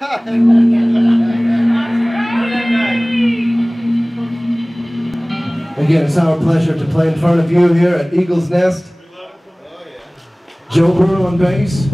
Again, it's our pleasure to play in front of you here at Eagle's Nest. Joe Burrow on bass.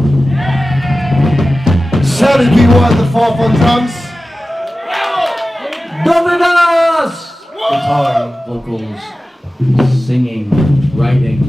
Shouted B1 the fourth on drums. Dovydas! Guitar, vocals, singing, writing,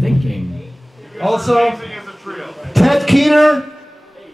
thinking. Also, Ted Keener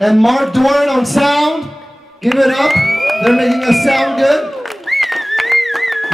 and Mark Dorn on sound. Give it up. They're making us sound good.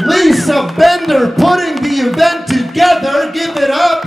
Lisa Bender putting the event together. Give it up.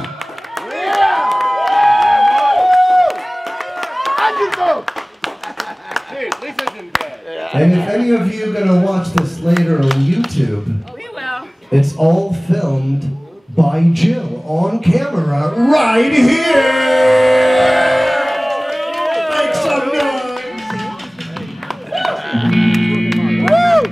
And if any of you are gonna watch this later on YouTube, oh, We will. it's all filmed by Jill on camera right here.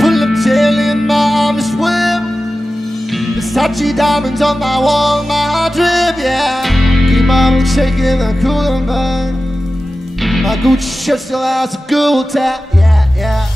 Pull up tail in my arms swim. Versace diamonds on my wall, my heart drip, yeah. Keep my shaking the cooler man. My Gucci shirt still has a gold tap, yeah, yeah.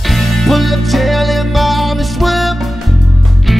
Pull up tail in my arms swim.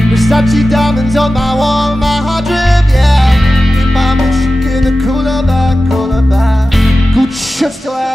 Versace diamonds on my wall, my heart drip, yeah.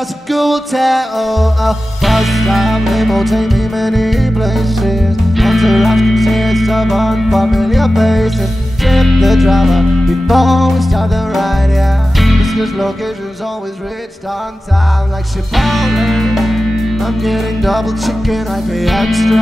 Still has a. First time limo take me many places. Entourage consists of unfamiliar faces. Tip the driver before we start the ride, yeah. This location's always reached on time, like Chipotle. I'm getting double chicken, I pay extra.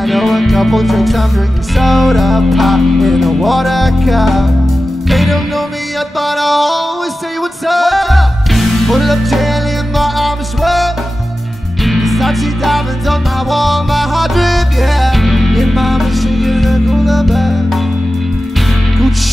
I know a couple drinks, I'm drinking soda pop in a water cup. They don't know me yet, but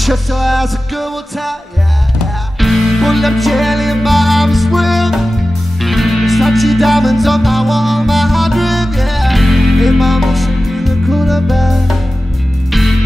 Shirt still has a good old tie, yeah, yeah. Pull up jelly in my arms, swim. Versace diamonds on my wall, my heart drip, yeah. In my machine, in a cooler bag.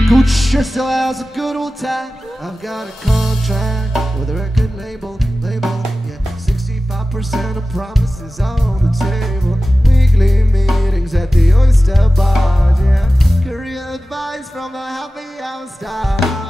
Gucci shirt still has a good old tie. I've got a contract with a record label, label, yeah. 65% of promises on the table. Weekly meetings at the Oyster Bar, yeah. Career advice from the happy hour stars.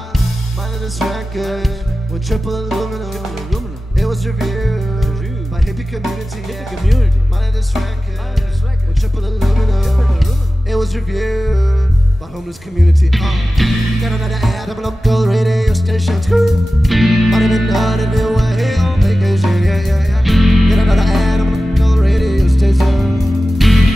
My latest record with triple aluminum. It was reviewed by hippie community, yeah. My latest record with triple aluminum. It was reviewed by homeless community. Uh. Got another ad of a local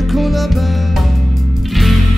the cooler.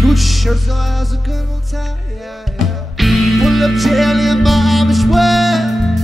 Gucci shirt still has a good old tie, yeah, yeah. Pull up jelly in my arms, swear.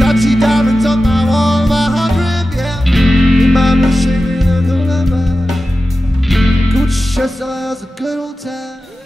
Versace diamonds on my wall, my heart drip, yeah. in My room shaking the cooler. Gucci shirt still has a good old tie.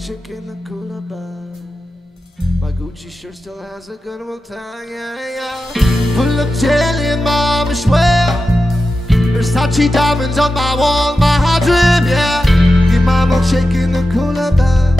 My in the cooler bag. My Gucci shirt still has a good old tie, yeah, yeah. Full of jelly and mama swear. Versace diamonds on my wall, my dream, yeah. Keep my milkshake in the cooler bag.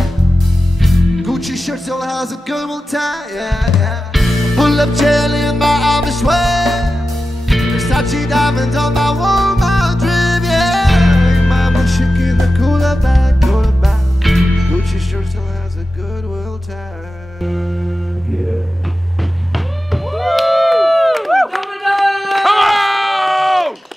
Gucci shirt still has a good old tie, yeah, yeah. Full of jelly and my arm swear. Versace diamonds on my wall, my dream, yeah. Keep my milkshake in the cooler bag,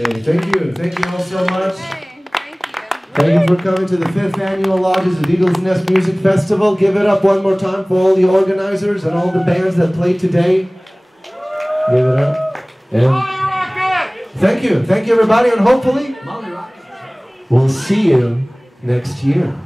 Okay, thank you. Thank you all so much. Hey, thank you. Thank you for coming to the fifth annual Lodges of Eagles Nest Music Festival. Give it up one more time for all the organizers and all the bands that played today. Give it up. And thank you. Thank you, everybody. And hopefully, we'll see you next year.